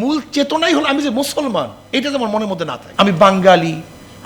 মূল চেতনাই হলো আমি যে মুসলমান, এটা তোমার মনের মধ্যে না থাকে। আমি বাঙালি,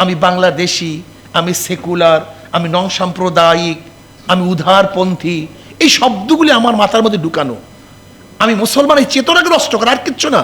আমি বাংলাদেশি, আমি সেকুলার, আমি নং সাম্প্রদায়িক, আমি উদারপন্থী, এই শব্দগুলি আমার মাথার মধ্যে ঢুকানো। আমি মুসলমান, এই চেতনাকে নষ্ট করা আর কিচ্ছু না।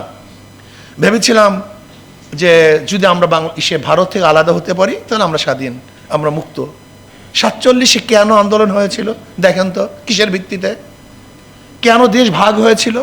ভেবেছিলাম যে যদি আমরা বাংলা ইসে ভারত থেকে আলাদা হতে পারি, তাহলে আমরা স্বাধীন, আমরা মুক্ত। সাতচল্লিশে কেন আন্দোলন হয়েছিল? দেখেন তো, কিসের ভিত্তিতে? কেন দেশ ভাগ হয়েছিল?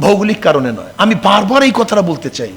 ভৌগোলিক কারণে নয়। আমি বারবার এই কথাটা বলতে চাই।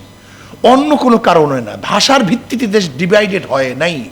অন্য কোনো কারণে নয় ভাষার ভিত্তিতে দেশ ডিভাইডেড হয় নাই।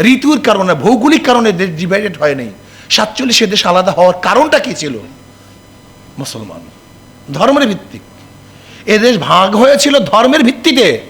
ঋতুর কারণে, ভৌগোলিক কারণে দেশ ডিভাইডেড হয় নাই। সাতচল্লিশে দেশ আলাদা হওয়ার কারণটা কি ছিল? মুসলমান। ধর্মের ভিত্তিক। এদেশ ভাগ হয়েছিল ধর্মের ভিত্তিতে।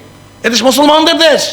এদেশ মুসলমানদের দেশ।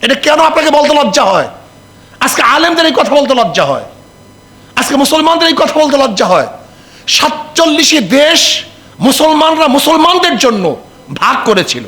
এটা কেন আপনাকে বলতে লজ্জা হয়? আজকে আলেমদের এই কথা বলতে লজ্জা হয়। আজকে মুসলমানদের এই কথা বলতে লজ্জা হয়। সাতচল্লিশে দেশ মুসলমানরা মুসলমানদের জন্য ভাগ করেছিল।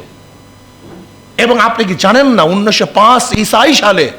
এবং আপনি কি জানেন না, উনিশশো পাঁচ ইসাই সালে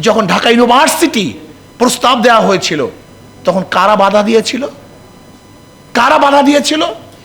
যখন ঢাকা ইউনিভার্সিটি প্রস্তাব দেওয়া হয়েছিল, তখন কারা বাধা দিয়েছিল? কারা বাধা দিয়েছিল?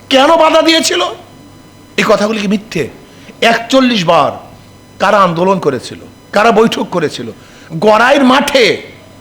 কেন বাধা দিয়েছিল? এই কথাগুলি কি মিথ্যে? একচল্লিশ বার কারা আন্দোলন করেছিল, কারা বৈঠক করেছিল? গড়াইয়ের মাঠে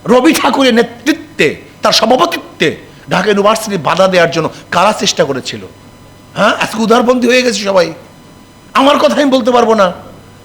রবি ঠাকুরের নেতৃত্বে, তার সভাপতিত্বে ঢাকা ইউনিভার্সিটি বাধা দেওয়ার জন্য কারা চেষ্টা করেছিল? হ্যাঁ? আজকে উদারবন্দী হয়ে গেছে সবাই। আমার কথা আমি বলতে পারব না।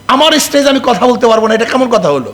আমার স্টেজ আমি কথা বলতে পারব না। এটা কেমন কথা হলো?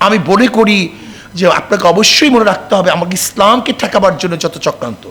আমি মনে করি যে আপনাকে অবশ্যই মনে রাখতে হবে, আমাকে ইসলামকে ঠেকাবার জন্য যত চক্রান্ত।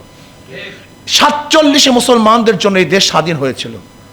সাতচল্লিশে মুসলমানদের জন্য এই দেশ স্বাধীন হয়েছিল।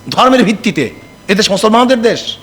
ধর্মের ভিত্তিতে। এদেশ মুসলমানদের দেশ।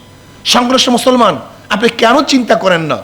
সংঘর্ষ মুসলমান। আপনি কেন চিন্তা করেন না?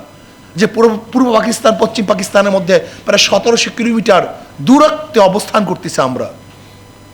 যে পূর্ব পূর্ব পাকিস্তান, পশ্চিম পাকিস্তানের মধ্যে প্রায় সতেরোশো কিলোমিটার দূরত্বে অবস্থান করতেছে আমরা।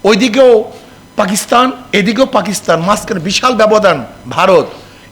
ওইদিকেও পাকিস্তান, এদিকেও পাকিস্তান, মাঝখানে বিশাল ব্যবধান ভারত।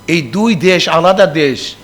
এই দুই দেশ আলাদা দেশ।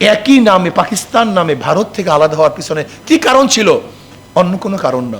একই নামে, পাকিস্তান নামে ভারত থেকে আলাদা হওয়ার পিছনে কি কারণ ছিল? অন্য কোনো কারণ না।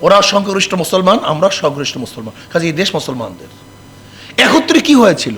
ওরা সংখ্যাগরিষ্ঠ মুসলমান, আমরা সংখ্যাগরিষ্ঠ মুসলমান। কাজে এই দেশ মুসলমানদের। একত্রে কি হয়েছিল?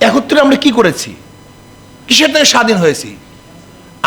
একত্রে আমরা কি করেছি? কিসের থেকে স্বাধীন হয়েছি?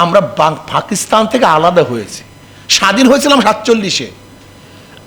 আমরা পাকিস্তান থেকে আলাদা হয়েছি। স্বাধীন হয়েছিলাম সাতচল্লিশে।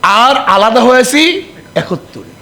আর আলাদা হয়েছি একাত্তরে।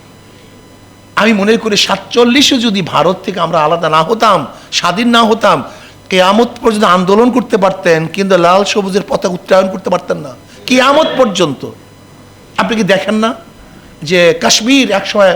আমি মনে করি সাতচল্লিশে যদি ভারত থেকে আমরা আলাদা না হতাম, স্বাধীন না হতাম, কেয়ামত পর্যন্ত আন্দোলন করতে পারতেন, কিন্তু লাল সবুজের পতাকা উত্তরায়ণ করতে পারতেন না। কেয়ামত পর্যন্ত। আপনি কি দেখেন না যে কাশ্মীর একসময়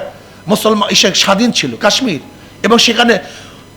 মুসলমান স্বাধীন ছিল, কাশ্মীর। এবং সেখানে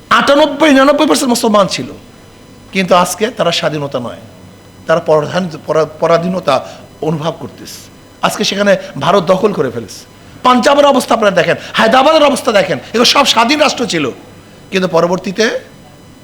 আটানব্বই, নিরানব্বই পার্সেন্ট মুসলমান ছিল। কিন্তু আজকে তারা স্বাধীনতা নয়। তারা পরাধীন পরাধীনতা অনুভব করতেছে। আজকে সেখানে ভারত দখল করে ফেলেছে। পাঞ্জাবের অবস্থা আপনারা দেখেন, হায়দ্রাবাদের অবস্থা দেখেন, এগুলো সব স্বাধীন রাষ্ট্র ছিল। কিন্তু পরবর্তীতে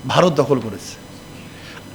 ভারত দখল করেছে।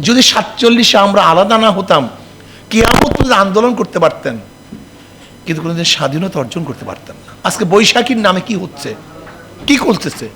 যদি সাতচল্লিশে আমরা আলাদা না হতাম, কিয়ামত আন্দোলন করতে পারতেন, কিন্তু কোনোদিন স্বাধীনতা অর্জন করতে পারতেন না। আজকে বৈশাখীর নামে কি হচ্ছে? কি করতেছে?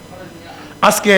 আজকে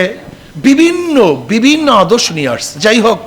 বিভিন্ন বিভিন্ন আদর্শ নিয়ে আসছে। যাই হোক,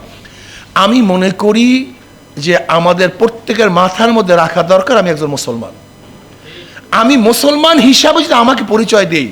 আমি মনে করি যে আমাদের প্রত্যেকের মাথার মধ্যে রাখা দরকার আমি একজন মুসলমান। আমি মুসলমান হিসাবে যদি আমাকে পরিচয় দেই,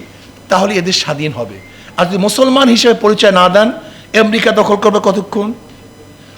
তাহলে এদের স্বাধীন হবে। আর যদি মুসলমান হিসেবে পরিচয় না দেন, আমেরিকা দখল করবে কতক্ষণ?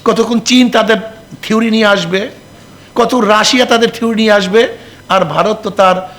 কতক্ষণ চীন তাদের থিওরি নিয়ে আসবে? কত রাশিয়া তাদের থিওরি নিয়ে আসবে? আর ভারত তো তার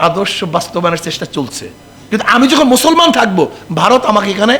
আদর্শ বাস্তবায়নের চেষ্টা চলছে। কিন্তু আমি যখন মুসলমান থাকব, ভারত আমাকে এখানে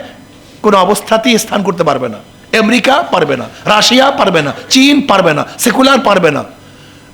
কোনো অবস্থাতেই স্থান করতে পারবে না। আমেরিকা পারবে না, রাশিয়া পারবে না, চীন পারবে না, সেকুলার পারবে না,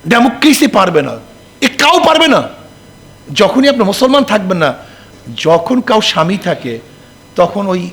ডেমোক্রেসি পারবে না, এ কাউ পারবে না। যখনই আপনি মুসলমান থাকবেন না, যখন কাউ স্বামী থাকে, তখন ওই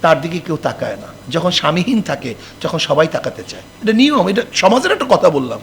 তার দিকে কেউ তাকায় না। যখন স্বামীহীন থাকে যখন সবাই তাকাতে চায়। এটা নিয়ম, এটা সমাজের একটা কথা বললাম।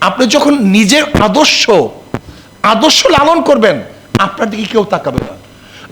আপনি যখন নিজের আদর্শ আদর্শ লালন করবেন আপনার দিকে কেউ তাকাবে না।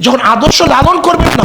যখন আদর্শ লালন করবেন না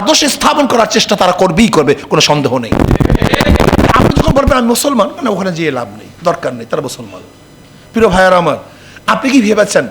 আদর্শ স্থাপন করার চেষ্টা তারা করবেই করবে, কোনো সন্দেহ নেই। আপনি যখন বলবেন, আমি মুসলমান মানে ওখানে যেয়ে লাভ নেই, দরকার নেই, তারা মুসলমান। প্রিয় ভাইয়ার আমার, আপনি কি ভেবেছেন,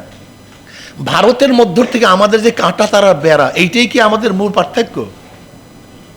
ভারতের মধ্য থেকে আমাদের যে কাঁটা তারা বেড়া, এইটাই কি আমাদের মূল পার্থক্য?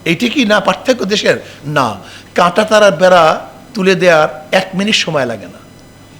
এইটা কি না পার্থক্য দেশের? না, কাঁটা তারার বেড়া তুলে দেওয়ার এক মিনিট সময় লাগে না।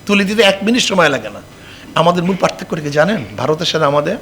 তুলে দিতে এক মিনিট সময় লাগে না। আমাদের মূল পার্থক্য কি জানেন? ভারতের সাথে আমাদের,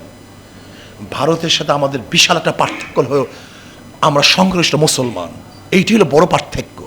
ভারতের সাথে আমাদের বিশাল একটা পার্থক্য হলো আমরা সংশ্লিষ্ট মুসলমান। এইটি হলো বড় পার্থক্য।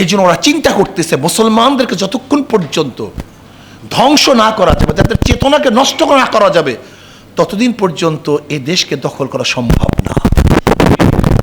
এই জন্য ওরা চিন্তা করতেছে মুসলমানদেরকে যতক্ষণ পর্যন্ত ধ্বংস না করা যাবে যাদের চেতনাকে নষ্ট না করা যাবে, ততদিন পর্যন্ত এই দেশকে দখল করা সম্ভব না।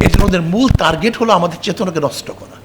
এই জন্য ওদের মূল টার্গেট হলো আমাদের চেতনাকে নষ্ট করা।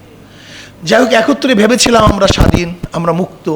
যাই হোক, একত্রে ভেবেছিলাম আমরা স্বাধীন, আমরা মুক্ত।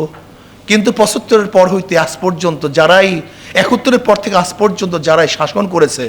কিন্তু পঁচাত্তরের পর হইতে আজ পর্যন্ত যারাই, একত্তরের পর থেকে আজ পর্যন্ত যারাই শাসন করেছে,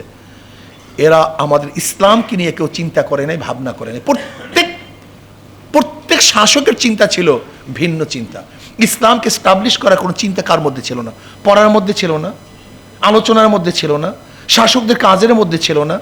এরা আমাদের ইসলামকে নিয়ে কেউ চিন্তা করে নাই, ভাবনা করে নাই। প্রত্যেক প্রত্যেক শাসকের চিন্তা ছিল ভিন্ন চিন্তা। ইসলামকে স্টাবলিশ করার কোনো চিন্তা কার মধ্যে ছিল না? পড়ার মধ্যে ছিল না, আলোচনার মধ্যে ছিল না, শাসকদের কাজের মধ্যে ছিল না।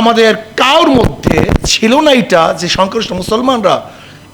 আমাদের কার মধ্যে ছিল না এটা যে সংখ্যাগরিষ্ঠ মুসলমানরা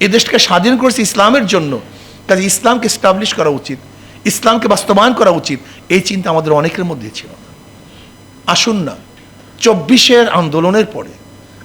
এদেশকে স্বাধীন করেছে ইসলামের জন্য। কাজে ইসলামকে স্টাবলিশ করা উচিত, ইসলামকে বাস্তবায়ন করা উচিত, এই চিন্তা আমাদের অনেকের মধ্যে ছিল না। আসুন না, চব্বিশের আন্দোলনের পরে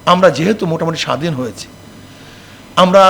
আমরা যেহেতু মোটামুটি স্বাধীন হয়েছি, আমরা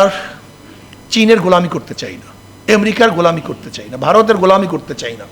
চীনের গোলামি করতে চাই না, আমেরিকার গোলামি করতে চাই না, ভারতের গোলামি করতে চাই না,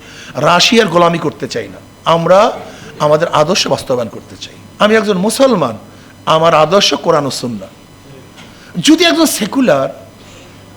রাশিয়ার গোলামি করতে চাই না, আমরা আমাদের আদর্শ বাস্তবায়ন করতে চাই। আমি একজন মুসলমান, আমার আদর্শ কোরআন ও সুন্নাহ। যদি একজন সেকুলার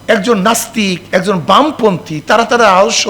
একজন নাস্তিক, একজন বামপন্থী, তারা তারা আদর্শ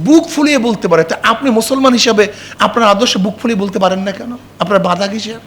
বুক ফুলিয়ে বলতে পারে। তা আপনি মুসলমান হিসাবে আপনার আদর্শ বুক ফুলিয়ে বলতে পারেন না কেন? আপনার বাধা কিসের?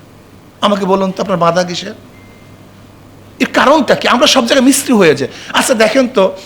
আমাকে বলুন তো আপনার বাধা কিসের? এর কারণটা কি? আমরা সব জায়গায় মিস্ত্রি হয়ে যায় আচ্ছা দেখেন তো,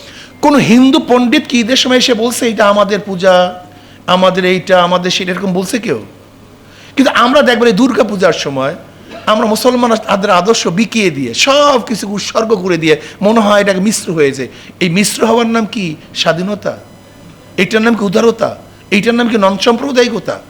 কোনো হিন্দু পণ্ডিত কি ঈদের সময় এসে বলছে এটা আমাদের পূজা, আমাদের এইটা, আমাদের সেটা এরকম বলছে কেউ? কিন্তু আমরা দেখবেন এই দুর্গা পূজার সময় আমরা মুসলমান তাদের আদর্শ বিকিয়ে দিয়ে সব কিছু উৎসর্গ করে দিয়ে মনে হয় এটাকে মিশ্র হয়েছে। এই মিশ্র হওয়ার নাম কি? স্বাধীনতা। এটার নাম কি উদারতা? এইটার নাম কি নন সাম্প্রদায়িকতা